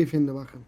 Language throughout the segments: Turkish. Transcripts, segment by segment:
Beyefendi bakın.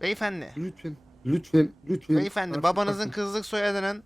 Beyefendi. Lütfen. Lütfen. Lütfen. Beyefendi Artık babanızın bakın. kızlık soyadının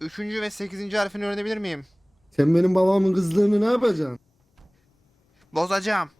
3. ve 8. harfini öğrenebilir miyim? Sen benim babamın kızlığını ne yapacaksın? Bozacağım.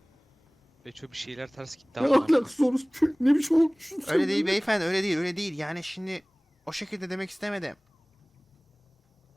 Beço bir şeyler ters gitti Ne ama. ahlaksız orospu. Ne biçim sen Öyle değil böyle? beyefendi öyle değil öyle değil. Yani şimdi o şekilde demek istemedim.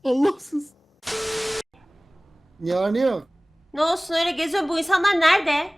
Allahsız. Yani yok. Ne olsun öyle geziyor bu insanlar nerede?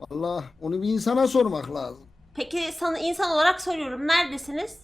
Allah onu bir insana sormak lazım. Peki sana insan olarak soruyorum neredesiniz?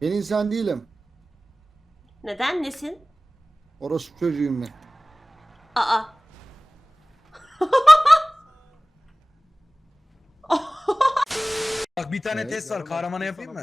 Ben insan değilim. Neden nesin? Orospu çocuğuyum ben. Aa Bak bir tane Evet, test var. Kahramana yapayım mı?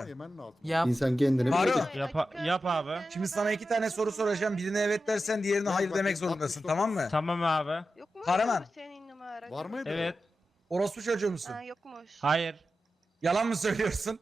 Yap. İnsan kendini Var o. Yap, yap abi. Şimdi sana iki tane soru soracağım. Birine evet dersen diğerine hayır demek zorundasın. Tamam mı? Tamam abi. Yok mu Kahraman. senin? Var mıydı? Evet. Orospu çocuğu musun? Ha, yokmuş. Hayır. Yalan mı söylüyorsun?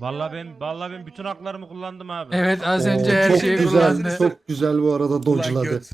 Vallahi ben vallahi ben senin. bütün haklarımı kullandım abi. Evet az Oo, önce her çok şeyi güzel, kullandı. Çok güzel bu arada Ulan dodge'ladı. göt.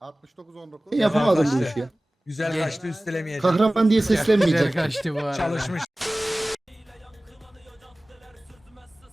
69 19. Ben yapamadım bu işi ya. Güzel kaçtı üstelemeyeceğim. Kahraman diye Güzel seslenmeyecek. kaçtı bu arada. Çalışmış.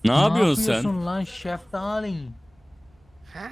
Ne yapıyorsun sen? yapıyorsun lan şeftali? He?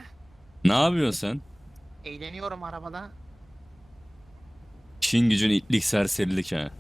Ne yapıyorsun sen? Eğleniyorum arabada. İşin gücün itlik serserilik ha.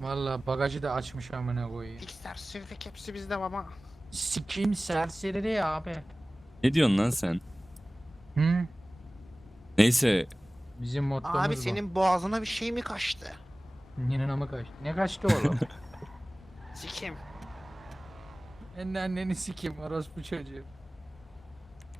Valla bagajı da açmış amına koyayım. İkizler sürfek hepsi bizde baba. Sikim serseri abi. Ne diyorsun lan sen? Hı? Neyse Bizim mottomuz Abi bu. senin boğazına bir şey mi kaçtı? Yine namı kaçtı. Ne kaçtı oğlum? Sikim. ben de anneni sikim orospu çocuğu.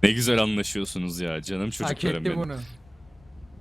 ne güzel anlaşıyorsunuz ya canım Hak çocuklarım etti benim. bunu.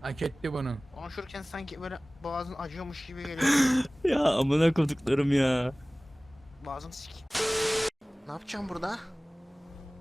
Hak etti bunu. Konuşurken sanki böyle boğazın acıyormuş gibi geliyor. Ya amına koduklarım ya. Boğazını sik. Ne yapacağım burada?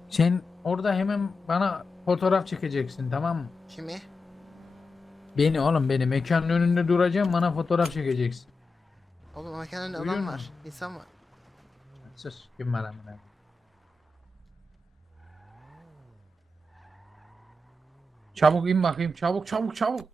Sen orada hemen bana fotoğraf çekeceksin tamam mı? Kimi? Beni oğlum beni mekanın önünde duracağım bana fotoğraf çekeceksin. Oğlum mekanın Duyuyor adam var. musun? İnsan var. Sus kim var amına. Çabuk in bakayım çabuk çabuk çabuk.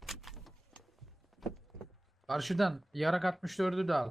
Karşıdan yarak 64'ü de al.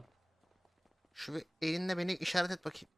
Şu bir elinle beni işaret et bakayım.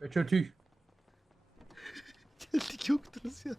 Öçö tüy. Geldik yoktunuz ya.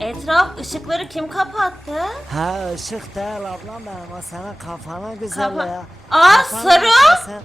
etraf ışıkları kim kapattı? Ha ışık değil ablam benim o senin kafana güzel Kafa- ya. Aa Kafana sarı! bak sen.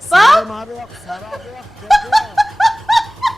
Sarı mavi yok sarı abi yok dedi.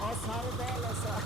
o sarı değil o sarı.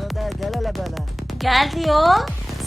Değil gel hele böyle. Gel diyor.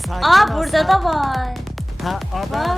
Sakin Aa ol, burada sakin. da var. Ha o Bak.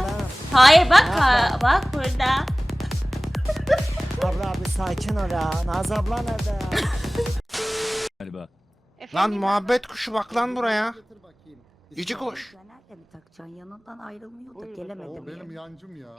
Hayır bak ha, bak burada. Abla abi sakin ol ya. Naz abla nerede ya? Galiba. Lan muhabbet kuşu bak lan buraya. Cici kuş. Nerede mi takacaksın? Yanından ayrılmıyor da O gelemedim. benim yancım ya.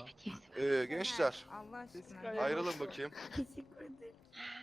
Ee, gençler Allah aşkına. ayrılın bakayım. Teşekkür ederim.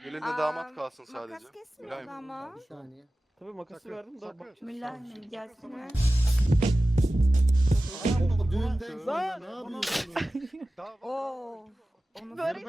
Gelin de Aa, damat kalsın Makas sadece. kesmiyor Mülayim. ama. Bir saniye. Tabii makası verdim da. Mülayim gelsene. O düğündeyiz ya, Ne yapıyorsun? Oo. Onu Böyle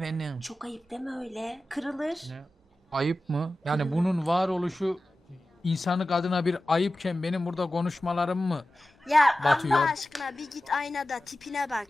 Benim. Çok ayıp deme öyle. Kırılır. Ne? Ayıp mı? Yani bunun varoluşu insanlık adına bir ayıpken benim burada konuşmalarım mı? Ya Batıyor. Allah aşkına bir git aynada tipine bak.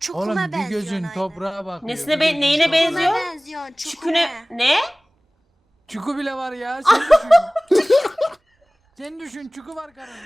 Çukuna Oğlum bir benziyorsun gözün toprağa bakıyor. Nesine be- neyine toprağa- benziyor? Çukuna benziyorsun çukuna. Çüküne ne? Çuku bile var ya sen düşün. sen düşün çuku var karının.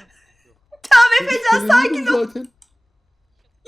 Efecan sakin ol. Zaten.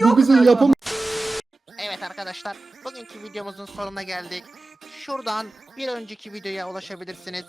Bu kızın yapım Evet arkadaşlar, bugünkü videomuzun sonuna geldik. Şuradan bir önceki videoya ulaşabilirsiniz.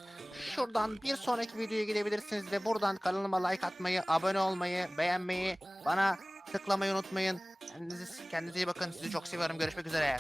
Şuradan bir sonraki videoya gidebilirsiniz ve buradan kanalıma like atmayı, abone olmayı, beğenmeyi, bana tıklamayı unutmayın. Kendinize, kendinize iyi bakın. Sizi çok seviyorum. Görüşmek üzere.